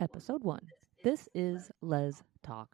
Episode 1. This is Lez Talk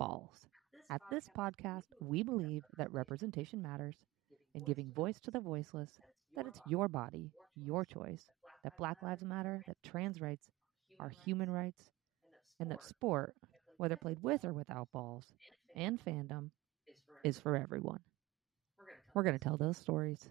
Ballz. At this podcast, we believe that representation matters and giving voice to the voiceless, that it's your body, your choice, that Black Lives Matter, that trans rights are human rights, and that sport, whether played with or without balls, and fandom, is for everyone. We're going to tell those stories.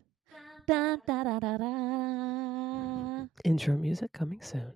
Da, da, da. Intro music coming soon.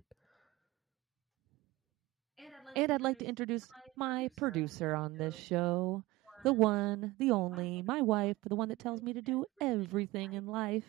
And I'd like to introduce my producer on this show, the one, the only, my wife, the one that tells me to do everything in life,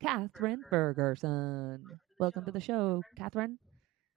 Catherine Bergerson. Welcome to the show, Catherine.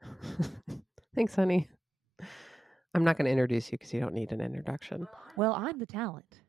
Thanks, honey. I'm not going to introduce you because you don't need an introduction. Well, I'm the talent,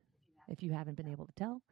if you haven't been able to tell.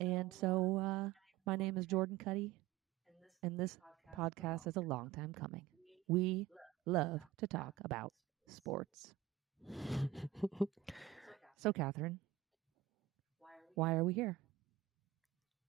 And so, uh, my name is Jordan Cuddy, and this podcast is a long time coming. We love to talk about sports. So, Catherine, why are we here?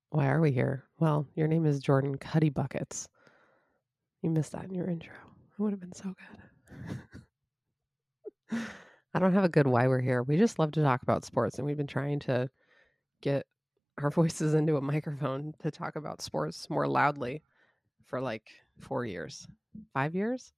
Why are we here? Well, your name is Jordan Cuddy Buckets. You missed that in your intro. It would have been so good. I don't have a good why we're here. We just love to talk about sports, and we've been trying to get our voices into a microphone to talk about sports more loudly for like four years, five years.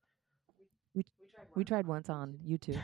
We tried once on YouTube.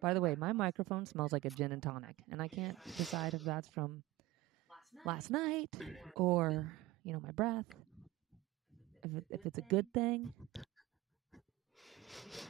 By the way, my microphone smells like a gin and tonic, and I can't decide if that's from last night or, you know, my breath. If, it, if it's a good thing.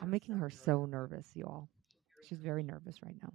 I'm making her so nervous, y'all. She's very nervous right now.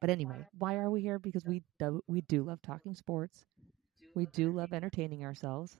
But anyway, why are we here? Because we do, we do love talking sports. We do love entertaining ourselves.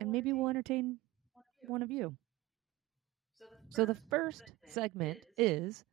And maybe we'll entertain one of you. So the first segment is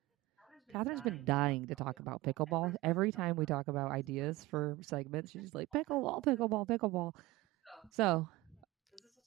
Catherine's been dying to talk about pickleball. Every time we talk about ideas for segments, she's like pickleball, pickleball, pickleball. So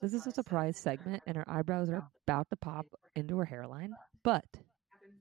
this is a surprise segment, and her eyebrows are about to pop into her hairline. But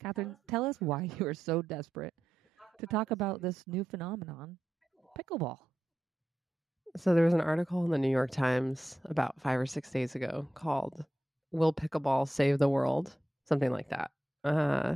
Catherine, tell us why you are so desperate to talk about this new phenomenon, pickleball. So there was an article in the New York Times about five or six days ago called "Will Pickleball Save the World?" Something like that. Uh,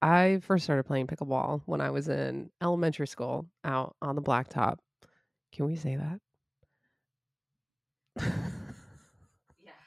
I first started playing pickleball when I was in elementary school out on the blacktop. Can we say that?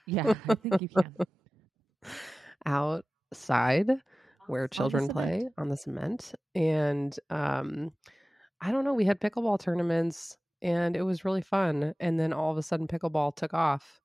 Yeah, I think you can. outside where children play cement. on the cement and um i don't know we had pickleball tournaments and it was really fun and then all of a sudden pickleball took off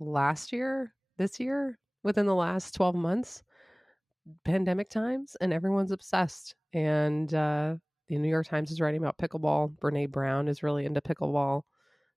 last year this year within the last 12 months pandemic times and everyone's obsessed and uh the new york times is writing about pickleball brene brown is really into pickleball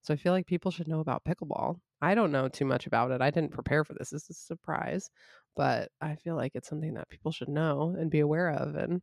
so i feel like people should know about pickleball i don't know too much about it i didn't prepare for this this is a surprise but I feel like it's something that people should know and be aware of. And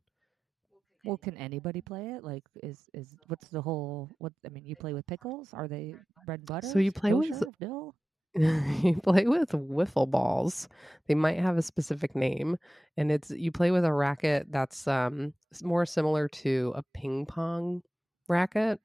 Well, can anybody play it? Like, is is what's the whole? What I mean, you play with pickles? Are they bread and butter? So you play with- kosher, dill? you play with wiffle balls. They might have a specific name, and it's you play with a racket that's um more similar to a ping pong racket.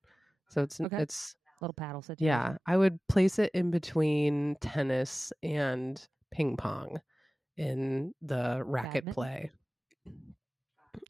So it's Okay. it's little paddle situation. yeah. I would place it in between tennis and ping pong in the racket Badminton? play.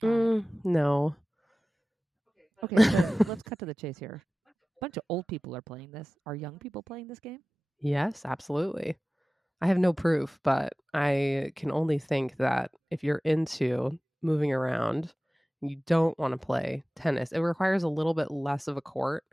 Mm, no, Okay, so let's cut to the chase here. A bunch of old people are playing this. Are young people playing this game? Yes, absolutely. I have no proof, but I can only think that if you're into moving around, you don't want to play tennis. It requires a little bit less of a court.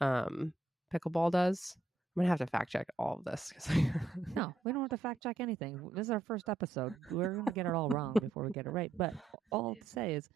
Um, pickleball does. I'm gonna have to fact check all of this 'cause I- No, we don't have to fact check anything. This is our first episode. We're going to get it all wrong before we get it right. But all to say is,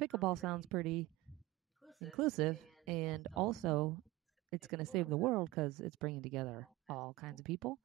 pickleball sounds pretty inclusive, and also it's going to save the world because it's bringing together all kinds of people.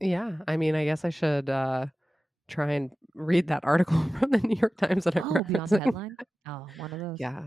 yeah, I mean, I guess I should uh, try and read that article from the New York Times that I Oh, beyond the headline. Oh, one of those. Yeah,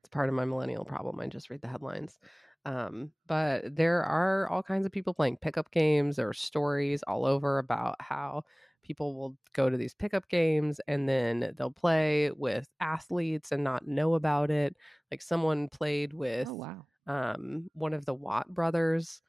it's part of my millennial problem. I just read the headlines. Um, but there are all kinds of people playing pickup games. There are stories all over about how people will go to these pickup games and then they'll play with athletes and not know about it. Like someone played with Oh wow. Um, one of the Watt brothers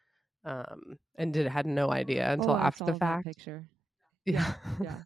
um, and did had no idea until oh, after the fact. picture. Yeah. yeah.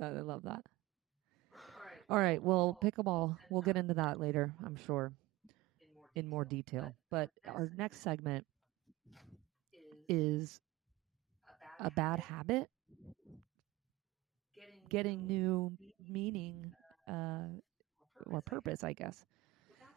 I I love that. All right. Well, pickleball, we'll get into that later, I'm sure, in more detail. But our next segment is a bad habit, getting new meaning uh, or purpose, I guess.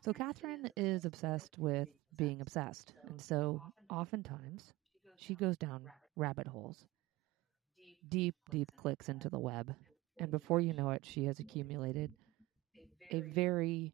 So, Catherine is obsessed with being obsessed. And so, oftentimes, she goes down rabbit holes, deep, deep clicks into the web. And before you know it, she has accumulated a very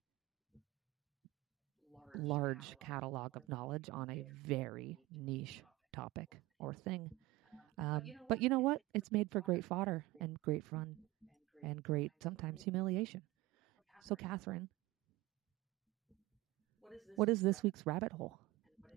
large catalog of knowledge on a very niche topic or thing. Um, but you know what? It's made for great fodder and great fun and great sometimes humiliation. So, Catherine, what is this week's rabbit hole?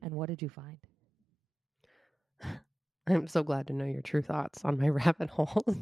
And what did you find? I'm so glad to know your true thoughts on my rabbit holes.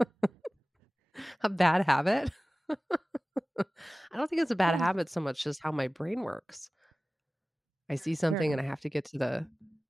a bad habit? I don't think it's a bad Yeah. habit so much as how my brain works. I see something and I have to get to the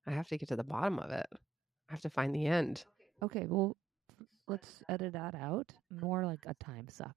I have to get to the bottom of it. I have to find the end. Okay, well, let's edit that out. More like a time suck.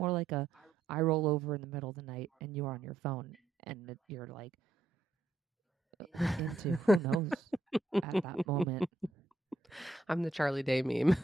More like a I roll over in the middle of the night and you're on your phone and you're like uh, into who knows at that moment. I'm the Charlie Day meme.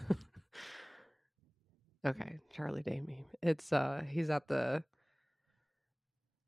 okay, Charlie Day meme. It's uh he's at the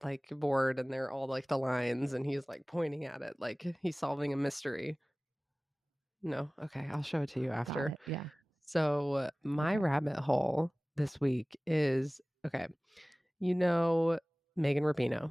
like board and they're all like the lines and he's like pointing at it like he's solving a mystery. No, okay, I'll show it to you after. Yeah. So my rabbit hole this week is okay. You know Megan Rapinoe.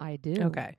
I do. Okay.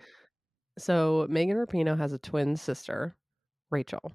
So Megan Rapinoe has a twin sister, Rachel.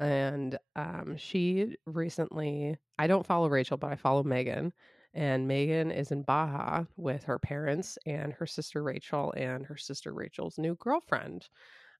And um, she recently, I don't follow Rachel, but I follow Megan. And Megan is in Baja with her parents and her sister Rachel and her sister Rachel's new girlfriend.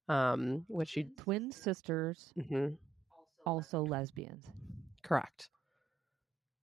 Um, which she, Twin sisters, mhm, also lesbians. correct.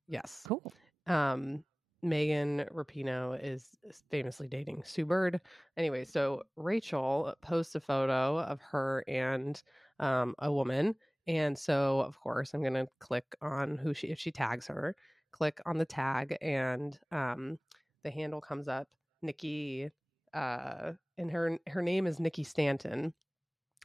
Yes. Cool. um Megan Rapinoe is famously dating Sue Bird. Anyway, so Rachel posts a photo of her and um, a woman, and so of course I'm gonna click on who she if she tags her, click on the tag, and um, the handle comes up Nikki, uh, and her her name is Nikki Stanton.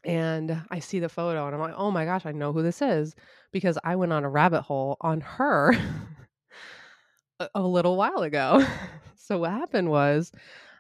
And I see the photo and I'm like, oh my gosh, I know who this is because I went on a rabbit hole on her a, a little while ago. so what happened was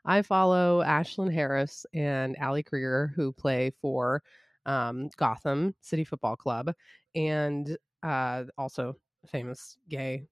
I follow Ashlyn Harris and Ali Krieger who play for um, Gotham City Football Club and uh, also a famous gay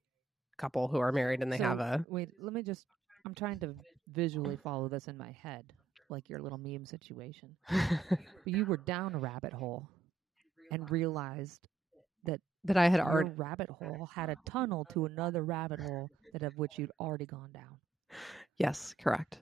couple who are married and they So, have a Wait, let me just. I'm trying to visually follow this in my head, like your little meme situation. But you were down a rabbit hole and realized that I had your already rabbit hole had a tunnel to another rabbit hole that of which you'd already gone down. yes correct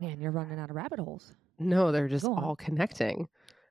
Man, you're running out of rabbit holes. No, they're just all connecting.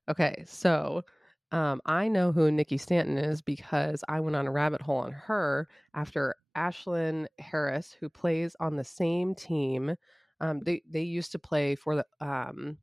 Okay, so um, I know who Nikki Stanton is because I went on a rabbit hole on her after Ashlyn Harris, who plays on the same team. Um, they they used to play for the um,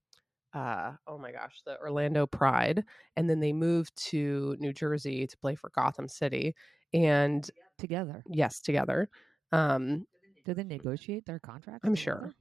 uh, oh my gosh, the Orlando Pride, and then they moved to New Jersey to play for Gotham City. And Together. yes, together. Um, Do they negotiate their contract? I'm sure.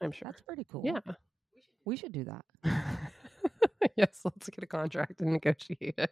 I'm sure. That's pretty cool. Yeah. We should do that. yes, let's get a contract and negotiate it.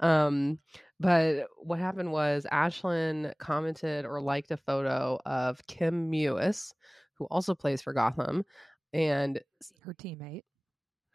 Um, but what happened was Ashlyn commented or liked a photo of Kim Mewis, who also plays for Gotham, and Her teammate.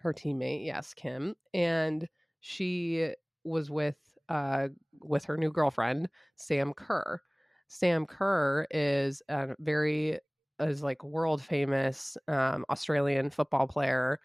Her teammate, yes, Kim, and she was with uh with her new girlfriend, Sam Kerr. Sam Kerr is a very is like world famous um, Australian football player,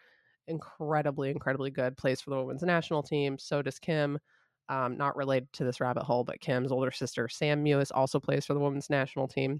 incredibly, incredibly good. Plays for the women's national team. So does Kim. Um, not related to this rabbit hole, but Kim's older sister, Sam Mewis, also plays for the women's national team.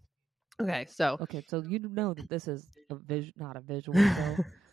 Okay, so Okay, so you know that this is a vis- not a visual show.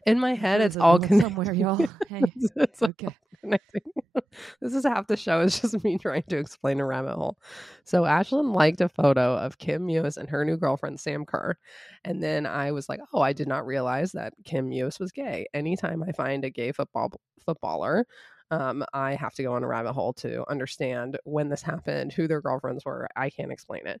in my head, it's all connected. somewhere, y'all. Hey, It's okay. connecting. this is half the show. It's just me trying to explain a rabbit hole. So Ashlyn liked a photo of Kim Mewis and her new girlfriend Sam Kerr, and then I was like, "Oh, I did not realize that Kim Mewis was gay." Anytime I find a gay football footballer, Um, I have to go on a rabbit hole to understand when this happened, who their girlfriends were. I can't explain it.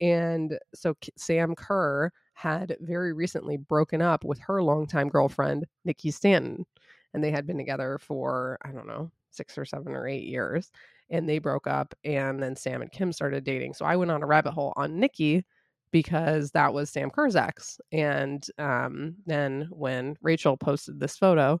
And so Sam Kerr had very recently broken up with her longtime girlfriend, Nikki Stanton. And they had been together for, I don't know, six or seven or eight years. And they broke up. And then Sam and Kim started dating. So I went on a rabbit hole on Nikki because that was Sam Kerr's ex. And um, then when Rachel posted this photo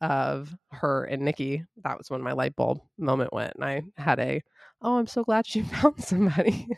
of her and Nikki, that was when my light bulb moment went. And I had a, oh, I'm so glad she found somebody.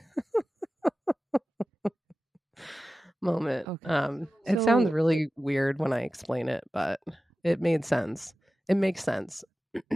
Moment. Okay. Um, it sounds really weird when I explain it, but it made sense. It makes sense.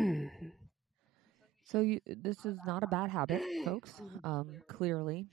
so you, this is not a bad habit, folks. Um, clearly,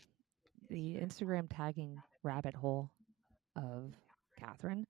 the Instagram tagging rabbit hole of Catherine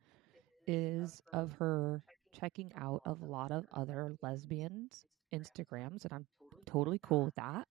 is of her checking out of a lot of other lesbians' Instagrams, and I'm totally cool with that.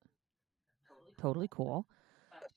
Totally cool.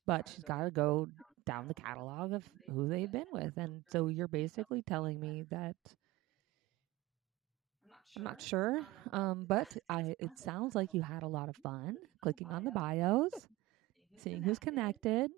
But she's got to go down the catalog of who they've been with. And so you're basically telling me that I'm not sure, um, but I, it sounds like you had a lot of fun clicking on the bios, seeing who's connected.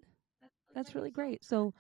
That's really great. So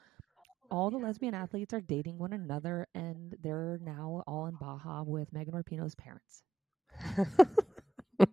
all the lesbian athletes are dating one another, and they're now all in Baja with Megan Rapinoe's parents.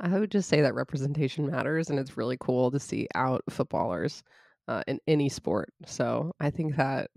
I would just say that representation matters, and it's really cool to see out footballers uh, in any sport. So I think that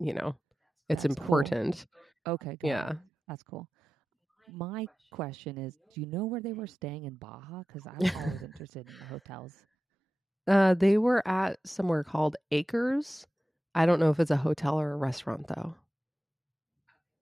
you know it's That's important. Cool. Okay. Yeah. That's cool. My question is, do you know where they were staying in Baja? Because I'm always interested in the hotels. Uh, they were at somewhere called Acres. I don't know if it's a hotel or a restaurant though.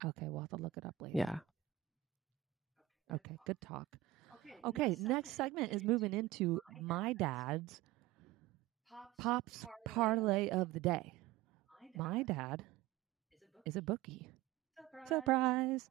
Okay, we'll have to look it up later. Yeah. Okay, good talk. Okay, next segment is moving into my dad's Pop's parlay of the day. My dad is a bookie. Surprise!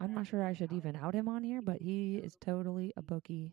I'm not sure I should even out him on here, but he is totally a bookie.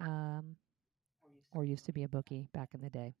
Um, or used to be a bookie back in the day.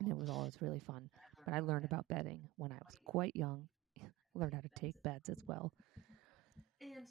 And it was always really fun. But I learned about betting when I was quite young. learned how to take bets as well.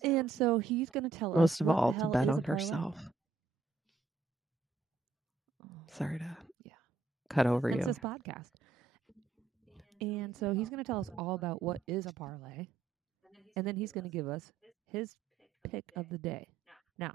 And so he's going to tell Most us. Most of all, to bet on herself. Sorry to yeah cut over That's you. this podcast. And so he's going to tell us all about what is a parlay, and then he's going to give us his pick of the day. Now,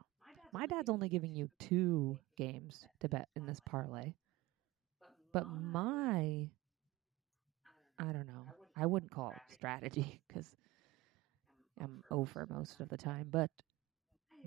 my dad's only giving you two games to bet in this parlay, but my I don't know. I wouldn't call it strategy because I'm over most of the time, but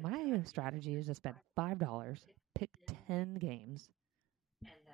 my strategy is to spend five dollars, pick ten games,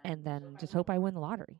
and then just hope I win the lottery.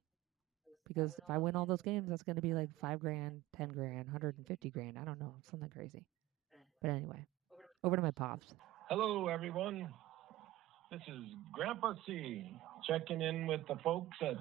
Because if I win all those games, that's going to be like five grand, ten grand, hundred and fifty grand. I don't know, something crazy. But anyway, over to my pops. Hello, everyone. This is Grandpa C checking in with the folks at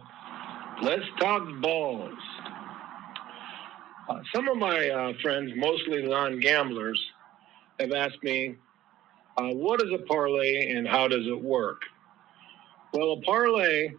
Let's Talk Balls. Uh, some of my uh, friends, mostly non gamblers, have asked me, uh, what is a parlay and how does it work? Well, a parlay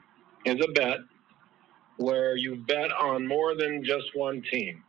is a bet where you bet on more than just one team.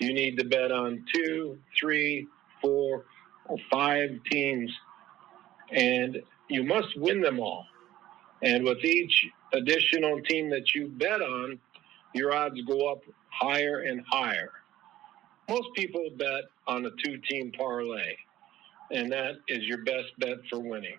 You need to bet on two, three, four, or five teams, and you must win them all. And with each additional team that you bet on, your odds go up higher and higher. Most people bet on a two team parlay, and that is your best bet for winning.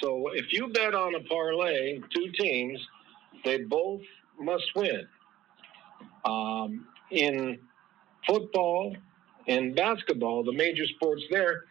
So if you bet on a parlay, two teams, they both must win. Um, in football and basketball, the major sports there,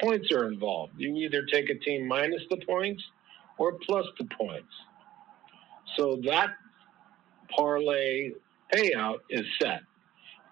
points are involved. You either take a team minus the points or plus the points. So that parlay payout is set.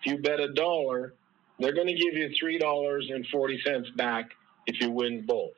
If you bet a dollar, they're going to give you $3.40 back if you win both.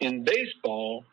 In baseball,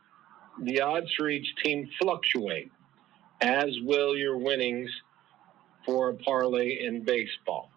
the odds for each team fluctuate, as will your winnings for a parlay in baseball.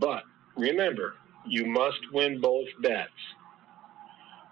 But remember, you must win both bets.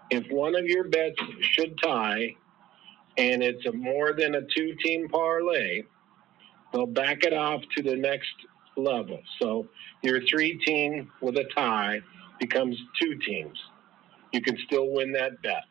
If one of your bets should tie and it's a more than a two team parlay, they'll back it off to the next level. So your three team with a tie becomes two teams. You can still win that bet.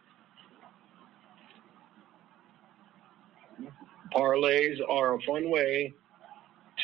Parlays are a fun way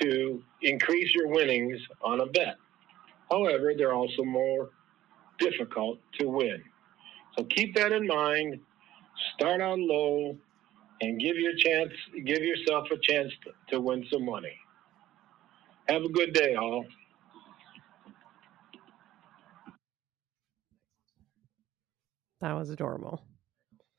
to increase your winnings on a bet. However, they're also more difficult to win. So keep that in mind. Start out low and give your chance give yourself a chance to, to win some money. Have a good day, all. That was adorable.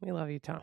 We love you, Tom.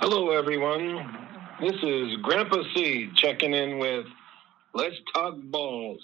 Hello, everyone. This is Grandpa C checking in with Let's Talk Balls.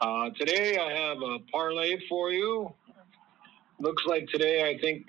Uh, today I have a parlay for you. Looks like today I think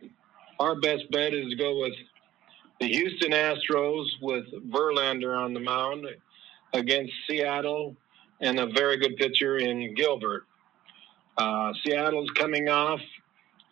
our best bet is to go with the Houston Astros with Verlander on the mound against Seattle and a very good pitcher in Gilbert. Uh, Seattle's coming off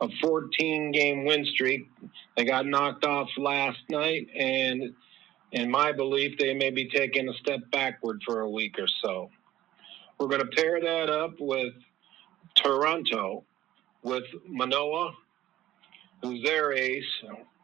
a 14 game win streak. They got knocked off last night, and in my belief, they may be taking a step backward for a week or so. We're going to pair that up with Toronto, with Manoah, who's their ace.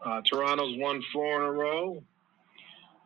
Uh, Toronto's won four in a row,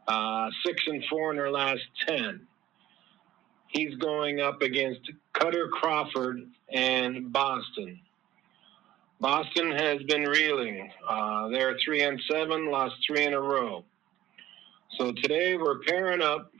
uh, six and four in their last 10. He's going up against Kutter Crawford and Boston. Boston has been reeling. Uh, they're three and seven, lost three in a row. So today we're pairing up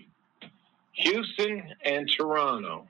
Houston and Toronto.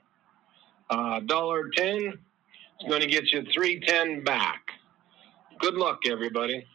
Uh, dollar uh, ten is going to get you three ten back. Good luck, everybody.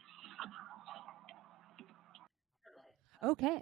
Okay,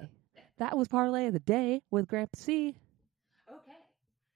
that was parlay of the day with Grandpa C.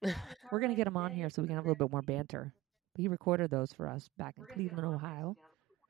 We're gonna get him on here so we can have a little bit more banter. He recorded those for us back in Cleveland, Ohio,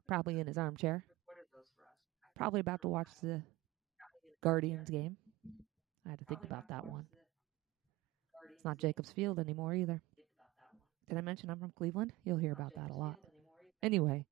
probably in his armchair. Probably about to watch the Guardians game. I had to think about that one. It's not Jacobs Field anymore either. Did I mention I'm from Cleveland? You'll hear about that a lot. Anyway,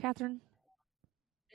Catherine,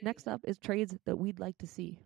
next up is trades that we'd like to see.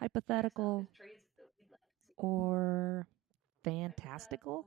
Hypothetical or fantastical?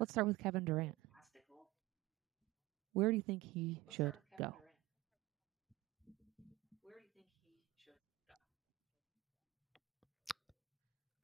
Let's start with Kevin Durant. Where do you think he should go?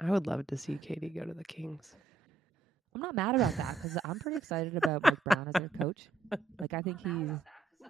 I would love to see KD go to the Kings. I'm not mad about that because I'm pretty excited about Mike Brown as their coach. Like I think he's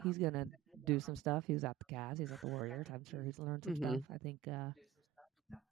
he's gonna do some stuff. He was at the Cavs, he's at the Warriors. I'm sure he's learned some Mhm. stuff. I think uh,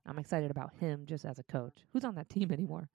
I'm excited about him just as a coach. Who's on that team anymore?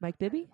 Mike Bibby?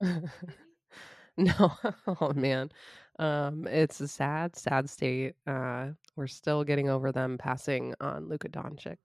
no, oh man, um, it's a sad, sad state. Uh, we're still getting over them passing on Luka Doncic.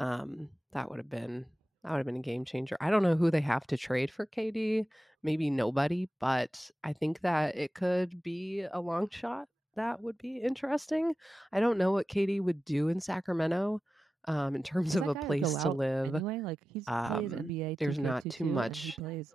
Um, that would have been that would have been a game changer. I don't know who they have to trade for KD. Maybe nobody, but I think that it could be a long shot. That would be interesting. I don't know what KD would do in Sacramento um, in terms of a place to live. Anyway, like he's plays Um, NBA. there's not too and He much- plays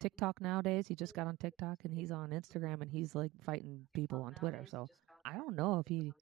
TikTok nowadays. He just got on TikTok and he's on Instagram and he's like fighting people on Twitter. So I don't know if he.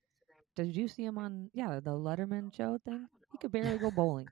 Did you see him on yeah the Letterman show thing? He could barely go bowling.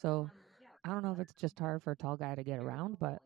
So I don't know if it's just hard for a tall guy to get around, but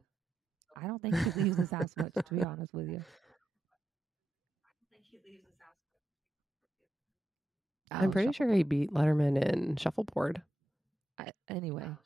I don't think he leaves his house much. To be honest with you. I'm Oh, pretty sure he beat Letterman in shuffleboard. I, anyway, oh,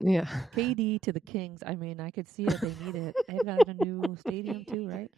Yeah. KD to the Kings. I mean, I could see that they need it. They've got a new stadium too, right?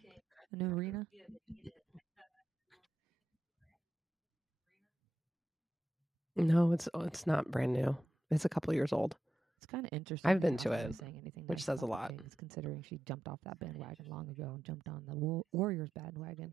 A new arena. No, it's oh, it's not brand new. It's a couple years old. It's kind of interesting. I've been to it, saying anything which says a lot. Kings, considering she jumped off that bandwagon long ago and jumped on the Wa- Warriors bandwagon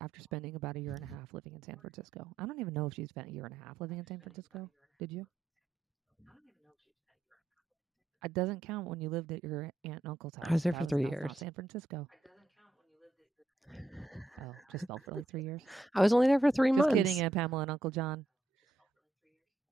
after spending about a year and a half living in San Francisco. I don't even know if she spent a year and a half living in San Francisco. Did you? I don't even know if she spent a year. It doesn't count when you lived at your aunt and uncle's house. I was there for three years. San Francisco. Oh, just fell for like three years. I was only there for three Just months. kidding, Aunt Pamela and Uncle John.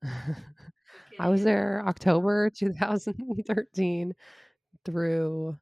I was there October 2013 through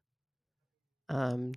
um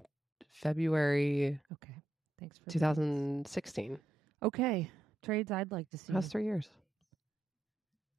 February Okay. Thanks for the- 2016. Okay, trades I'd like to see. Past three years.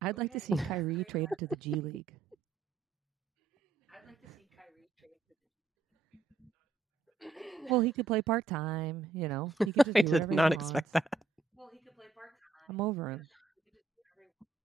I'd like to see Kyrie traded to the G League. I'd like to see Kyrie traded to the G League. Well, he could play part time. You know, he could just I do did whatever he not wants. expect that. I'm over him.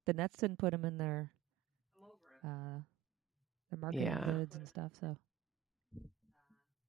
The Nets didn't put him in their uh their marketing Yeah. goods and stuff. So,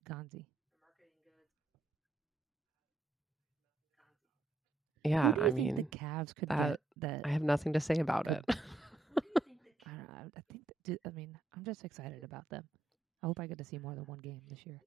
Gonzi. Yeah, Who do you I think mean, the Cavs could uh, get that? I have nothing to say about Good. it. I don't know. I think. That, I mean, I'm just excited about them. I hope I get to see more than one game this year.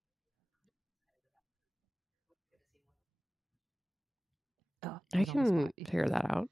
Oh, I he's on the can. Figure that out.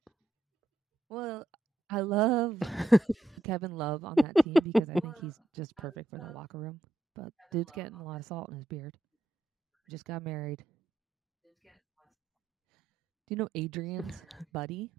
Well, I love Kevin Love on that team because I think he's just perfect for the locker room. But dude's getting a lot of salt in his beard. Just got married. Do you know Adrian's buddy,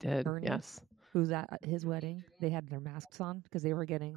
Did Ernie? yes. who's at at his wedding? They had their masks on because they were getting.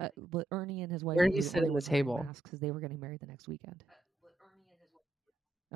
Uh, but Ernie and his wife. Were did he the sit only in the ones wearing table? Masks because they were getting married the next weekend.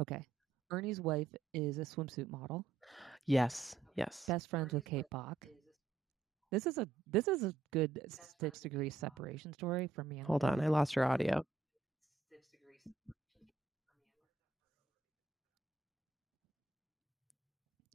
Okay, Ernie's wife is a swimsuit model. Yes. Yes. best friends with Kate Bock. This is a this is a good six degree separation story for me. And Hold on, I lost your audio.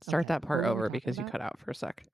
Start Okay, that part what over because you cut out for a sec.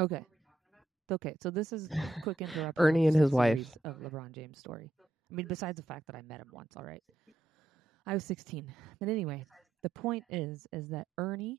Okay. Okay, so this is a quick interruption. Ernie and his wife. of LeBron James story. I mean, besides the fact that I met him once, all right. I was 16, but anyway, the point is, is that Ernie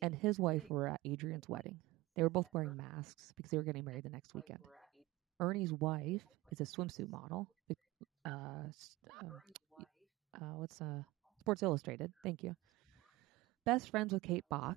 and his wife were at Adrian's wedding. They were both wearing masks because they were getting married the next weekend. Ernie's wife is a swimsuit model. Uh, um, uh, what's uh Sports Illustrated? Thank you. Best friends with Kate Bock.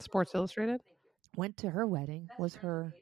Sports Illustrated. Went to her wedding. Was her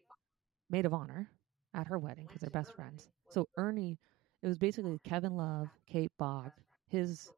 maid of honor at her wedding because they're best friends. So Ernie, it was basically Kevin Love, Kate Bock, his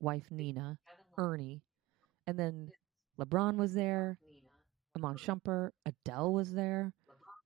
wife Nina, Ernie, and then LeBron was there. Iman Shumpert, Adele was there.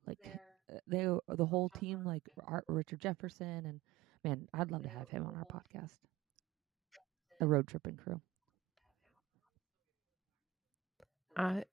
Like uh, they, the whole team, like Art, Richard Jefferson, and man, I'd love to have him on our podcast. The road tripping crew. I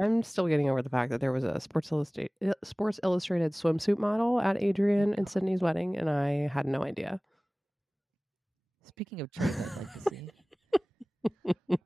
I'm still getting over the fact that there was a Sports Illustrated uh, Sports Illustrated swimsuit model at Adrian and Sydney's wedding, and I had no idea. Speaking of trades, I'd like to see.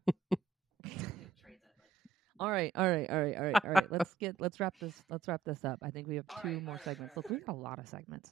all right, all right, all right, all right, all right. Let's get let's wrap this let's wrap this up. I think we have two more segments. Look, we got a lot of segments.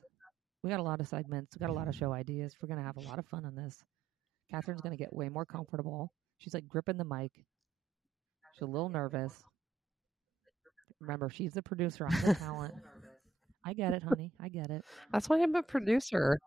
We got a lot of segments. We got a lot of show ideas. We're gonna have a lot of fun on this. Catherine's gonna get way more comfortable. She's like gripping the mic. She's a little nervous. Remember, she's the producer. I'm the talent. I get it, honey. I get it. That's why I'm a producer.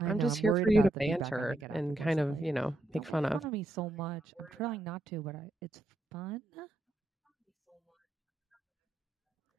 I I'm know, just here for you to about the feedback I banter might get after and kind of, you know, make Don't fun make of. fun of me so much. I'm trying not to, but I, it's fun.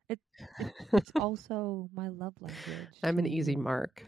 It, it it's also my love language. I'm an easy mark.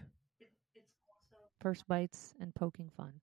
First bites and poking fun.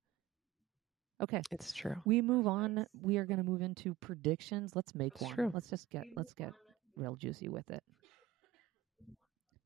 Okay, It's true. we move on. We are going to move into predictions. Let's make It's one. true. Let's just get let's get real juicy with it.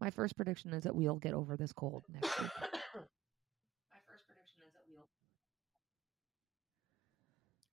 My first prediction is that we'll get over this cold next week. My first prediction is that we'll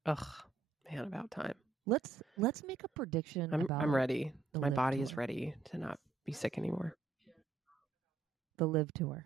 Ugh, man, about time. Let's let's make a prediction I'm about I'm ready. My body is ready to not be sick anymore. the LIV tour.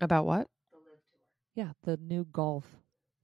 About what? Yeah, the new golf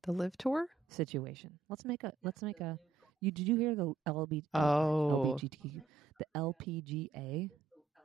The LIV tour? situation. Let's make a let's make a you did you hear the LB Oh, LBGT the LPGA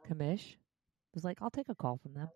commish was like I'll take a call from them.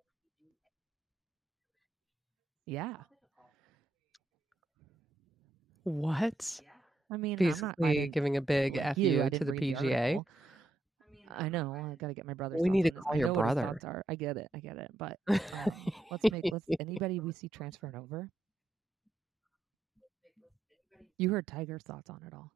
Yeah. what? I mean, I'm not, I Basically didn't, giving a big like F you, you to the PGA. article. I know. I got to get my brother's. We need to call your know what his brother. thoughts are. I get it. I get it. But um, let's make let's anybody we see transferring over. You heard Tiger's thoughts on it all.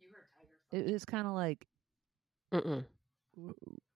You heard Tiger's. It was kind of like Mm-mm.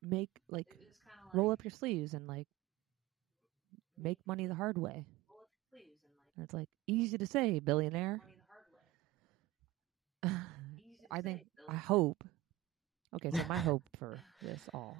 make like roll up your sleeves and like make money the hard way. And it's like easy to say, billionaire. I think I hope. Okay, so my hope for this all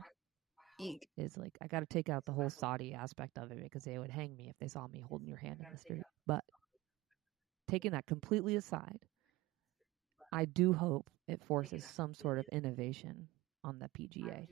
Eek. is like I got to take out the whole Saudi aspect of it because they would hang me if they saw me holding your hand in the street. But taking that completely aside, I do hope it forces some sort of innovation on the PGA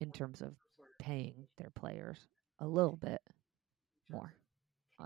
in terms of paying their players a little bit more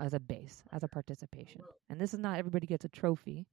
as a base, as a participation. And this is not everybody gets a trophy,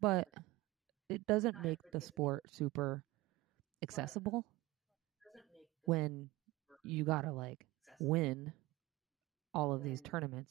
but it doesn't make the sport super accessible when you gotta like win all of these tournaments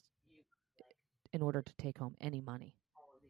in order to take home any money.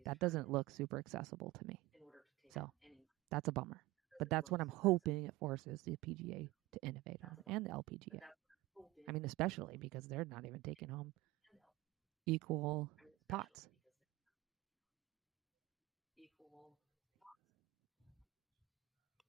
That doesn't look super accessible to me. So that's a bummer. But that's what I'm hoping it forces the PGA to innovate on and the LPGA. I mean, especially because they're not even taking home equal pots.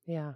Yeah.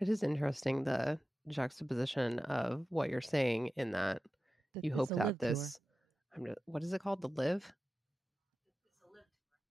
It is interesting the juxtaposition of what you're saying in that Th- you hope that this I'm what is it called? The LIV?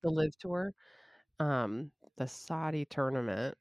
The LIV tour. Um the Saudi tournament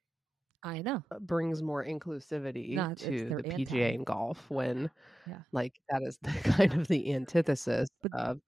I know. uh, brings more inclusivity No, it's- it's to the anti. PGA and golf when Yeah. like that is the kind of the antithesis But- of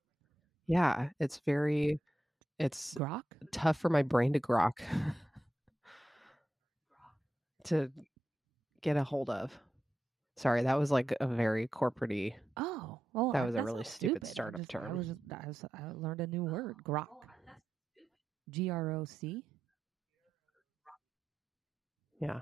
yeah, it's very it's Grok? tough for my brain to grok to get a hold of. Sorry, that was like a very corporate Oh, well, That was a really stupid I startup just- I term. was I, was, I learned a new word. Oh, grok. G R O C. Yeah.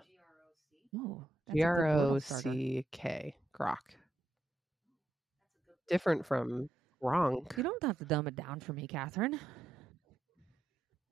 Oh, G R O. C K. Grok. Different from wrong. You don't have to dumb it down for me, Catherine.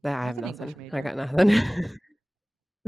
That I have That's nothing. I got nothing.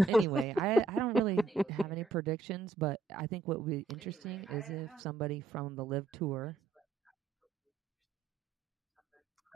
anyway, I I don't really have any predictions, but I think what would be interesting is if somebody from the LIV Tour.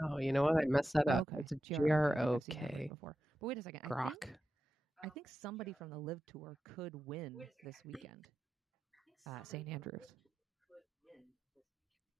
oh, you know what? I messed that up. okay, It's a G GROK, R I've O seen that word K. before. But wait a second. I Grok. think, I think somebody from the LIV Tour could win this weekend. Uh, St. Andrews.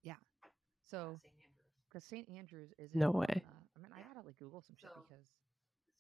Yeah. So, because St. Andrews is No way. Uh, I mean, I gotta like Google some shit because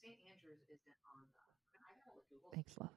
St. Andrews isn't on. Thanks, love.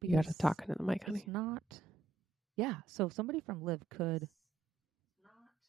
You gotta talk into the mic, honey. Not. Yeah. So if somebody from LIV could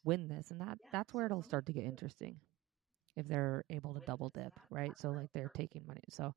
win this, and that that's where it'll start to get interesting. If they're able to double dip, right? So like they're taking money. So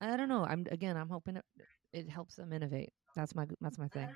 I don't know. I'm again. I'm hoping it it helps them innovate. That's my that's my thing.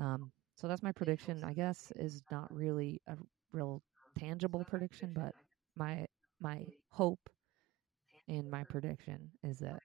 Um. So that's my prediction. I guess is not really a real tangible prediction, but my my hope and my prediction is that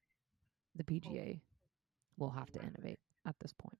the PGA will have to innovate at this point.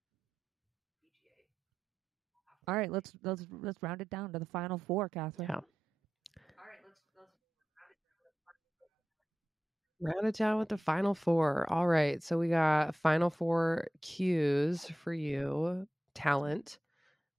All right, let's let's let's round it down to the final four, Catherine. Yeah. All right, let's let's round it down with the final four. All right. So we got final four cues for you. Talent.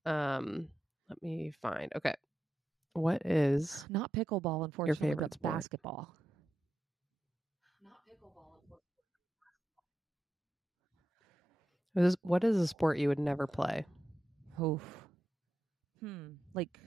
Um, let me find. Okay. What is Not pickleball, unfortunately, your favorite but sport? basketball. What is what is a sport you would never play? Oof. Hmm. Like,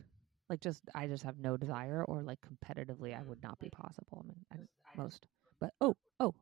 like just I just have no desire, or like competitively, I would not be possible. I mean, I, most. But oh, oh,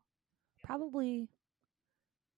probably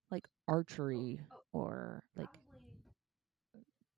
like archery or like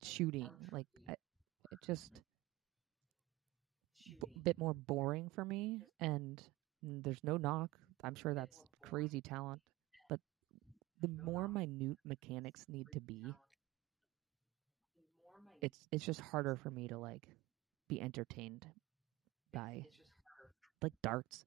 shooting. Like, I, it just b- bit more boring for me, and mm, there's no knock. I'm sure that's crazy talent, but the more minute mechanics need to be, it's it's just harder for me to like be entertained by like darts.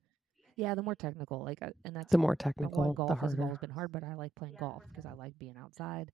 Yeah, the more technical, like, uh, and that's The more technical, golf the has harder. been hard. But I like playing golf because I like being outside.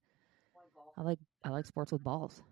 I like I like sports with balls.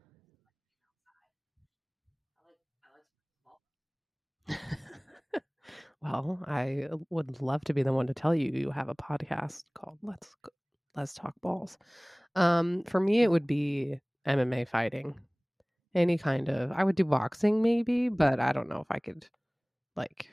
well, I would love to be the one to tell you you have a podcast called Let's Go- Let's Talk Balls. Um, for me, it would be MMA fighting, any kind of. I would do boxing maybe, but I don't know if I could like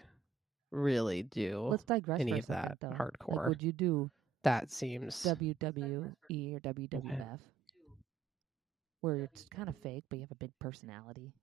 really do Let's digress any of that though. hardcore. Like, would you do that seems WWE or WWF, where it's kind of fake, but you have a big personality?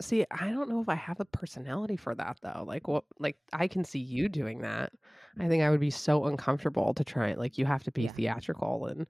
See, I don't know if I have a personality for that though. Like what like I can see you doing that. I think I would be so uncomfortable to try it. Like you have to be Yeah. theatrical and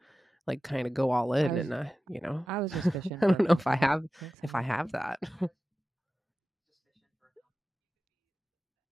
like kind of go all in was- and uh, you know. I was just fishing. I don't know if I have if. I have that.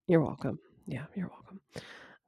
You're welcome. Yeah, you're welcome.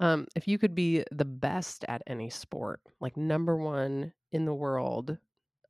Um, if you could be the best at any sport, like number one in the world,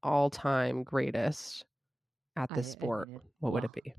all time greatest at this I sport, what would it be?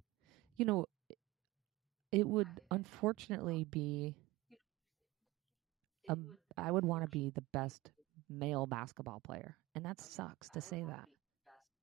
You know, it would unfortunately be. Um, I would want to be the best male basketball player, and that sucks to say that.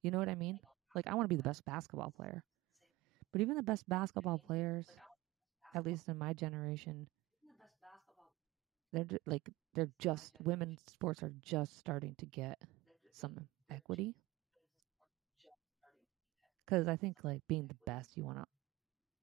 You know what I mean? Like I want to be the best basketball player, but even the best basketball players, at least in my generation, they're like they're just women's sports are just starting to get some equity. Because I think like being the best, you want to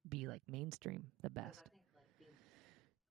be like mainstream, the best.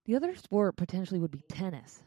The other sport potentially would be tennis.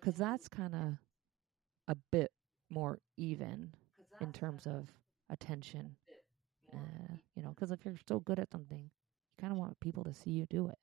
Because that's kind of a bit more even in terms of attention. Uh, you know, because if you're so good at something, you kind of want people to see you do it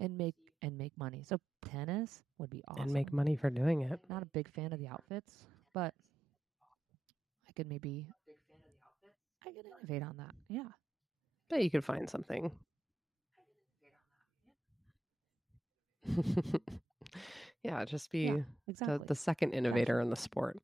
and make and make money. So tennis would be awesome. And make money for doing it. Not a big fan of the outfits, could maybe I could innovate on that. Yeah. But you could find something. yeah, just be Yeah, the, Exactly. the second innovator in the sport.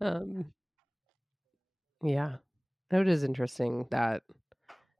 um, yeah, it is interesting that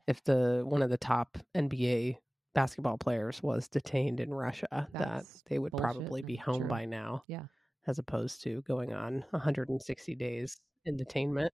if the one of the top NBA basketball players was detained in Russia, that they would bullshit probably be home true. by now. Yeah. As opposed to going on 160 days in detainment.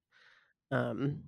Um,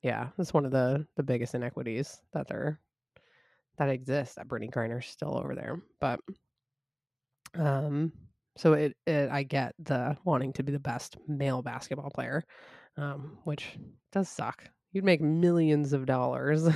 yeah, that's one of the the biggest inequities that there that exists. That Brittney Griner's still over there, but um, so it, it I get the wanting to be the best male basketball player, um, which does suck. You'd make millions of dollars.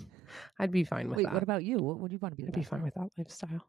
I'd be fine with Wait, that. what about you? What would you want to be? I'd be fine with that lifestyle.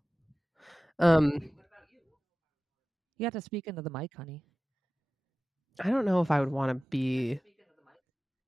Um, You have to speak into the mic, honey. I don't know if I would want to be.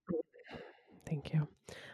Thank you.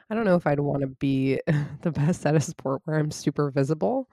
I don't know if I'd want to be the best at a sport where I'm super visible.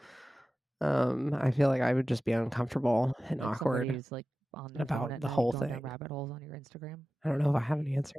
Um, I feel like I would just be uncomfortable and Like awkward. like on their about the whole thing. rabbit holes on your Instagram. I don't know if I have an answer.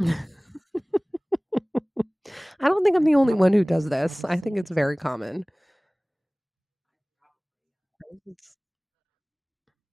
I don't think I'm the only one who does this. I think it's very common.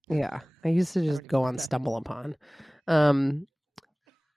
Yeah, I used to just go on Stumble Upon. Um,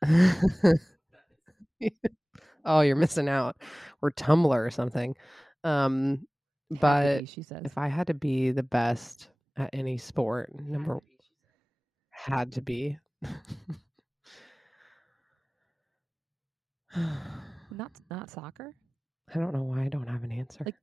oh, you're missing out, or Tumblr or something. Um, but be, she says. if I had to be the best at any sport, number had to be. not not soccer. I don't know why I don't have an answer. Like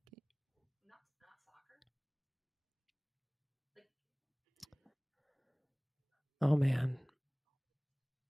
oh man.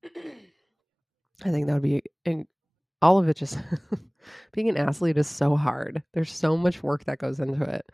I think that would be and all of it just being an athlete is so hard. There's so much work that goes into it.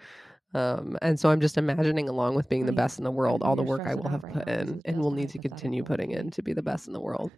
Um, and so I'm just imagining along with being the best in the world, all the work I will have put in and will need to continue putting in to be the best in the world.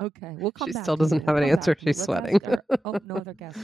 Okay, we'll come She back. still doesn't have an answer. back to you. She's sweating. oh, no other guests.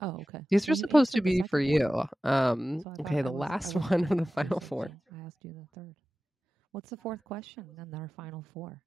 Oh, okay. These are supposed to be for one, you. Um, so okay, the last wasn't one of the final four. I asked you the third. What's the fourth question? And our final four.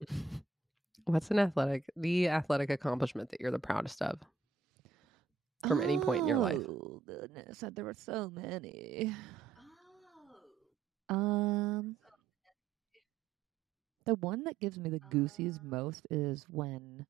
What's an athletic, the athletic accomplishment that you're the proudest of from any point in your life? Oh goodness, there were so many. Um, the one that gives me the goosies most is when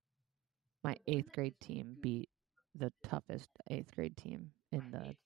my eighth grade team beat the toughest eighth grade team in the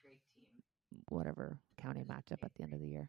whatever county matchup at the end of the year.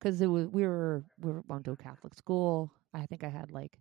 Because it was we were we were going to a Catholic school. I think I had like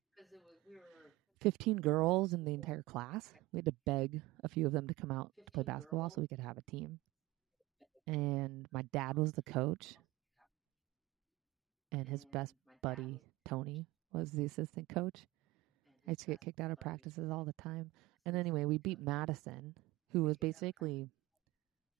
fifteen girls in the entire class. We had to beg a few of them to come out to play basketball so we could have a team. And my dad was the coach. and his best buddy Tony was the assistant coach. I used to get kicked out of practices all the time. And anyway, we beat Madison, who was basically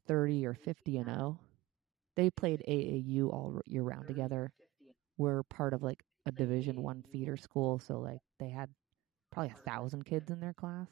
30 or 50 and 0. They played AAU all year round together. We're part of like a Division One feeder school, so like they had probably a thousand kids in their class.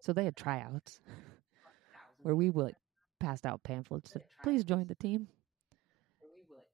So they had tryouts where we like passed out pamphlets said, "Please join the team,"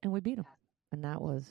and we beat them, and that was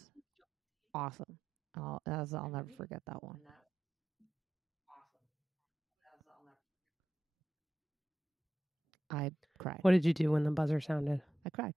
awesome. I'll, as I'll never forget that one. I cried. What did you do when the buzzer sounded? I cried.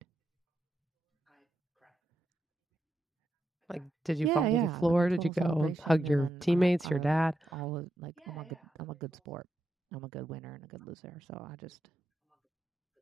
Like, did you Yeah, fall to yeah, the floor? Did you go celebration, hug your then I- teammates, your dad? all of, like I'm a good I'm a good sport. I'm a good winner and a good loser. So I just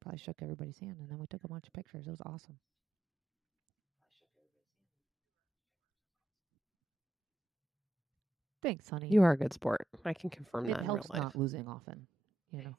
probably shook everybody's hand and then we took a bunch of pictures. It was awesome. Thanks, honey. You are a good sport. I can confirm it that in real helps life. not losing often. You know.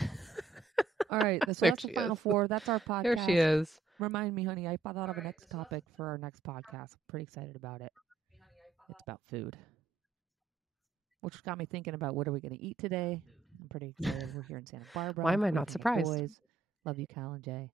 All right, so There that's the final is. four. That's our podcast. There she is. Remind me, honey. I thought of a next topic for our next podcast. I'm pretty excited about it. It's about food, which got me thinking about what are we going to eat today. I'm pretty excited. We're here in Santa Barbara. Why am I not surprised? Boys. Love you, Cal and Jay.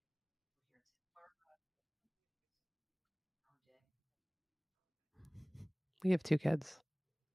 We have two kids.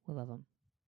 We love them.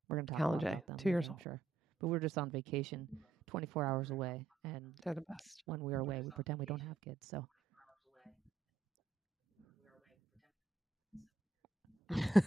We're going to talk Cal and Jay, about them. Two years I'm old. Sure. But we're just on vacation, 24 hours away. And They're the best. when we're away, we pretend we don't have kids. So.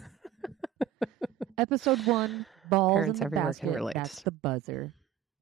Episode one, balls Parents in the everywhere basket. can relate. That's the buzzer.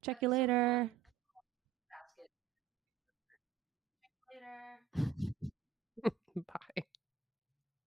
Check you later. Bye.